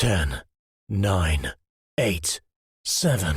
Ten, nine, eight, seven,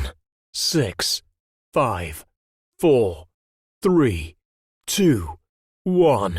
six, five, four, three, two, one.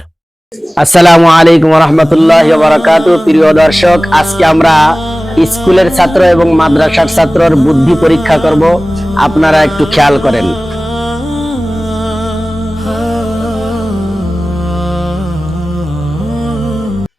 আসসালামু আলাইকুম রহমতুল্লাহ বারাকাতু প্রিয় দর্শক আজকে আমরা স্কুলের ছাত্র এবং মাদ্রাসার ছাত্রর বুদ্ধি পরীক্ষা করব। আপনারা একটু খেয়াল করেন।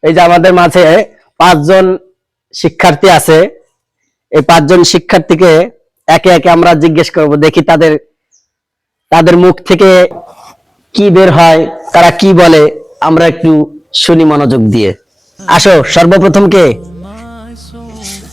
এই যে আমাদের মাঝে পাঁচজন শিক্ষার্থী আছে এই পাঁচজন শিক্ষার্থীকে একে একে আমরা জিজ্ঞেস করব দেখি তাদের তাদের মুখ থেকে কি বের হয় তারা কি বলে আমরা একটু শুনি মনোযোগ দিয়ে। আসো সর্বপ্রথম কে?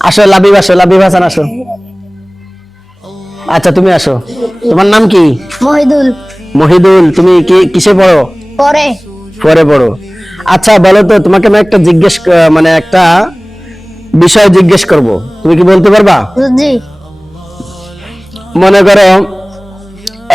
আসো লাবিব আসো লাবিব হাসান আসো। আচ্ছা তুমি আসো। তোমার নাম কি? মহিদুল। মহিদুল তুমি কি কিসে পড়ো? পরে। পরে পড়ো। আচ্ছা বলো তো তোমাকে আমি একটা জিজ্ঞেস মানে একটা বিষয় জিজ্ঞেস করব। তুমি কি বলতে পারবা? জি। মনে করো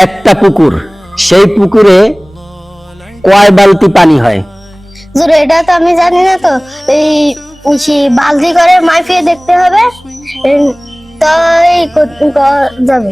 একটা পুকুর সেই পুকুরে কয় বালতি পানি হয়? জোরে এটা তো আমি জানি না তো। এই বালতি করে মাইফিয়ে দেখতে হবে তাই যাবে।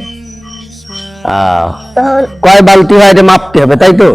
কয় বালতি হয় এটা মাপতে হবে তাই তো?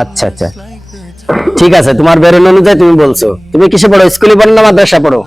আচ্ছা আচ্ছা। ঠিক আছে তোমার বেরোন অনুযায়ী তুমি বলছো। তুমি কিসে পড়ো? স্কুলে পড়ো না মাদ্রাসা পড়ো?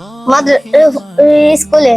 স্কুলে।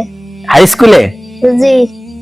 হাই স্কুলে জি।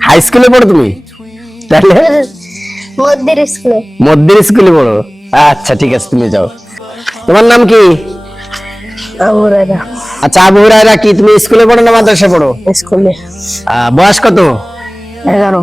হাই স্কুলে পড়ো তুমি? তাহলে? মধ্যের স্কুলে। মধ্যের স্কুলে পড়ো? আচ্ছা ঠিক আছে তুমি যাও। তোমার নাম কি? আচ্ছা আবু হুরায়রা কি? তুমি স্কুলে পড়ো না মাদ্রাসা পড়ো? স্কুলে। বয়স কত? এগারো।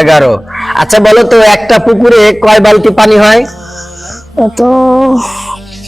এগারো। আচ্ছা বলো তো একটা পুকুরে কয় বালতি পানি হয়? তো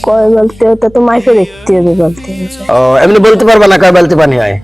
কয় বালতি ওটা তো মাইফে দেখতে হবে বালতি। ও এমনি বলতে পারবা না কয় বালতি পানি হয়?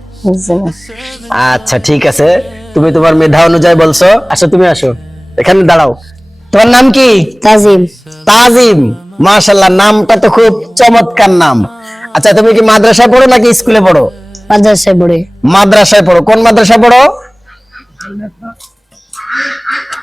আচ্ছা ঠিক আছে। তুমি তোমার মেধা অনুযায়ী বলছো। আসো তুমি আসো। এখানে দাঁড়াও। তোমার নাম কি? তাজিম। তাজিম। মাশাল্লাহ নামটা তো খুব চমৎকার নাম। আচ্ছা তুমি কি মাদ্রাসায় পড়ো নাকি স্কুলে পড়ো? মাদ্রাসায় পড়ে। মাদ্রাসায় পড়ো। কোন মাদ্রাসায় পড়ো?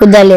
উদালে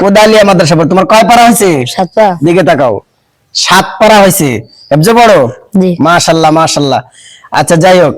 কোদালিয়া মাদ্রাসা পড়ো। তোমার কয় পারা হয়েছে? সাতপা দিকে তাকাও। সাত পারা হয়েছে। হেফজো পড়ো? মাশাল্লাহ মাশাল্লাহ। আচ্ছা যাই হোক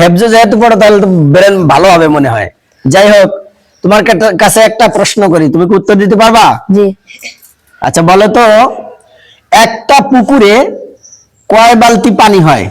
হেফজো যেহেতু পড়ো তাহলে তো ব্রেন ভালো হবে মনে হয়। যাই হোক তোমার কাছে একটা প্রশ্ন করি তুমি কি উত্তর দিতে পারবা? জি। আচ্ছা বলো তো একটা পুকুরে কয় বালতি পানি হয়?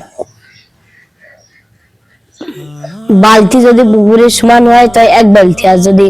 বালতি যদি পুকুরের সমান হয় তাই এক বালতি আর যদি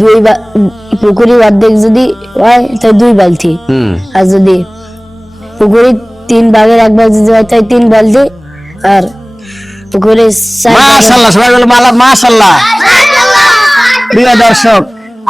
দুই পুকুরের অর্ধেক যদি হয় তাই দুই বালতি। আর যদি পুকুরের তিন ভাগের এক ভাগ যদি হয় তাই তিন বালতি। আর পুকুরের চার মাশাল্লাহ সবাই বলো মাশাল্লাহ। প্রিয় দর্শক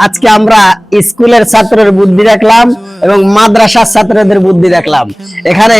আজকে আমরা স্কুলের ছাত্রের বুদ্ধি দেখলাম এবং মাদ্রাসার ছাত্রদের বুদ্ধি দেখলাম। এখানে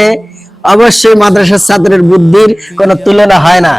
অবশ্যই মাদ্রাসার ছাত্রের বুদ্ধির কোনো তুলনা হয় না।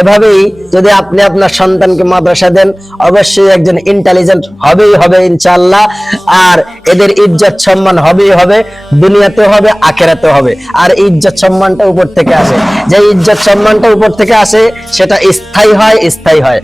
এভাবেই যদি আপনি আপনার সন্তানকে মাদ্রাসা দেন, অবশ্যই একজন ইন্টেলিজেন্ট হবেই হবে ইনশাআল্লাহ। আর এদের ইজ্জত সম্মান হবেই হবে, দুনিয়াতেও হবে, আখেরাতেও হবে। আর ইজ্জত সম্মানটা উপর থেকে আসে। যে ইজ্জত সম্মানটা উপর থেকে আসে, সেটা স্থায়ী হয় স্থায়ী হয়।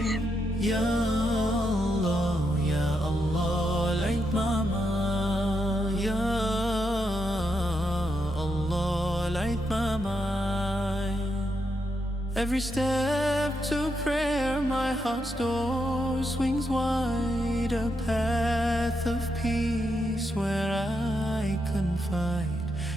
Every step to prayer, my heart's door swings wide. A path of peace where I confide.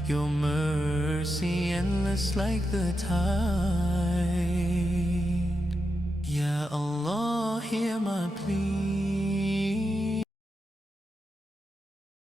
Your mercy endless like the tide. Ya Allah, hear my plea.